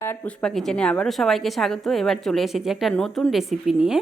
আর পুষ্পা কিচেনে আবারও সবাইকে স্বাগত। এবার চলে এসেছি একটা নতুন রেসিপি নিয়ে।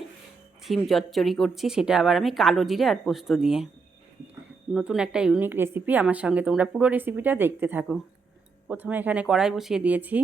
থিম চচ্চড়ি করছি, সেটা আবার আমি কালো জিরে আর পোস্ত দিয়ে। নতুন একটা ইউনিক রেসিপি আমার সঙ্গে তোমরা পুরো রেসিপিটা দেখতে থাকো। প্রথমে এখানে কড়াই বসিয়ে দিয়েছি।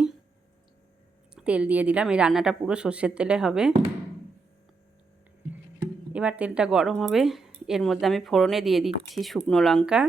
তেল দিয়ে দিলাম, এই রান্নাটা পুরো সর্ষের তেলে হবে। এবার তেলটা গরম হবে, এর মধ্যে আমি ফোড়নে দিয়ে দিচ্ছি শুকনো লঙ্কা।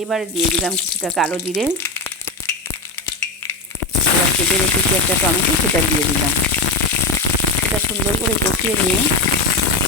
এবারে দিয়ে দিলাম কিছুটা কালো জিরে। কেটে রেখেছি একটা টমেটো সেটা দিয়ে দিলাম। সেটা সুন্দর করে কষিয়ে নিয়ে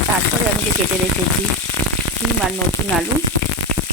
তারপরে আমি যে কেটে রেখেছি শিম আর নতুন আলু,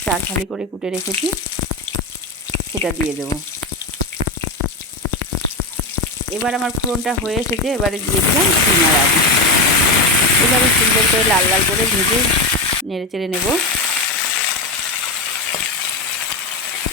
চার ফালি করে কুটে রেখেছি, সেটা দিয়ে দেবো। এবার আমার ফোড়নটা হয়ে এসেছে, এবারে দিয়ে দিলাম শিম আর আলু। এবারে সুন্দর করে লাল লাল করে ভেজে নেড়ে চেড়ে নেব।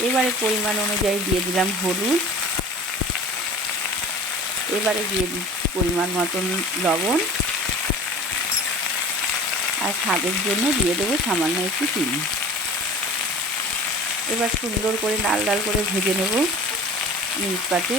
এবারে পরিমাণ অনুযায়ী দিয়ে দিলাম হলুদ। এবারে দিয়ে দিই পরিমাণ মতন লবণ আর স্বাদের জন্য দিয়ে দেবো সামান্য একটু চিনি। এবার সুন্দর করে লাল লাল করে ভেজে নেব মিল্ক পাতে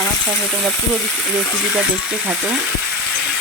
আমার সঙ্গে তোমরা পুরো রেসিপিটা দেখতে থাকো।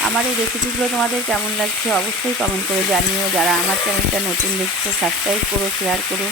আমার এই রেসিপিগুলো তোমাদের কেমন লাগছে অবশ্যই কমেন্ট করে জানিও। যারা আমার চ্যানেলটা নতুন দেখছ সাবস্ক্রাইব করো শেয়ার করো,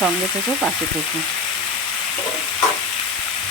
সঙ্গে থেকো, পাশে থেকো।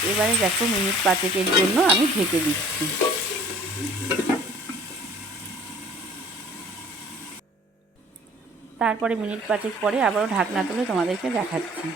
এবারে দেখো মিনিট পাঁচেকের জন্য আমি ঢেকে দিচ্ছি। তারপরে মিনিট পাঁচেক পরে আবারও ঢাকনা তুলে তোমাদেরকে দেখাচ্ছি।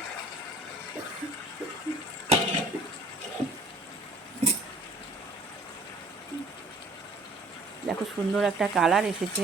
দেখো সুন্দর একটা কালার এসেছে।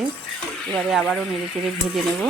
এবারে আবারও নেড়ে চেড়ে ভেজে নেব।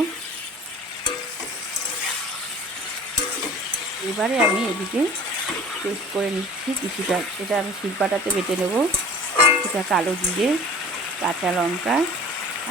এবারে আমি এদিকে পেস্ট করে নিচ্ছি কিছুটা। সেটা আমি শিলপাটাতে বেটে নেব। সেটা কালো জিরে, কাঁচা লঙ্কা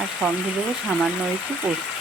আর সঙ্গে দেবো সামান্য একটু পোস্ত।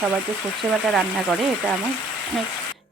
সবাই তো সর্ষে বাটা রান্না করে, এটা আমার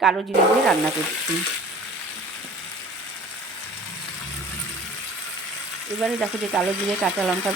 কালো জিরে দিয়ে রান্না করছি। এবারে দেখো যে কালো জিরে, কাঁচা লঙ্কা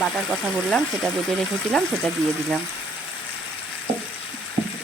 বাটার কথা বললাম, সেটা বেটে রেখেছিলাম, সেটা দিয়ে দিলাম।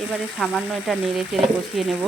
এবারে সামান্য এটা নেড়ে চেড়ে কষিয়ে নেব।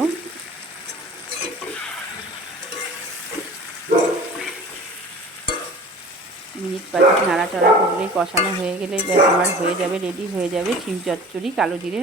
মিনিট পাঁচেক নাড়াচাড়া করলেই কষানো হয়ে গেলে আমার হয়ে যাবে রেডি হয়ে যাবে শিম চচ্চড়ি, কালো জিরে।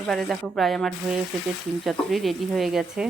এবারে দেখো প্রায় আমার হয়ে এসেছে শিম চচ্চড়ি রেডি হয়ে গেছে।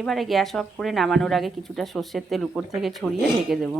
এবারে গ্যাস অফ করে নামানোর আগে কিছুটা সর্ষের তেল উপর থেকে ছড়িয়ে ঢেকে দেব।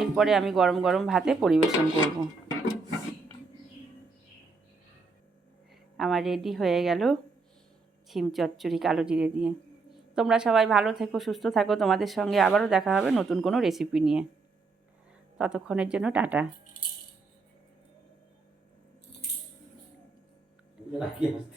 এরপরে আমি গরম গরম ভাতে পরিবেশন করব। আমার রেডি হয়ে গেল ছিম চচ্চড়ি কালো জিরে দিয়ে। তোমরা সবাই ভালো থেকো, সুস্থ থাকো। তোমাদের সঙ্গে আবারও দেখা হবে নতুন কোনো রেসিপি নিয়ে। ততক্ষণের জন্য টাটা।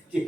কি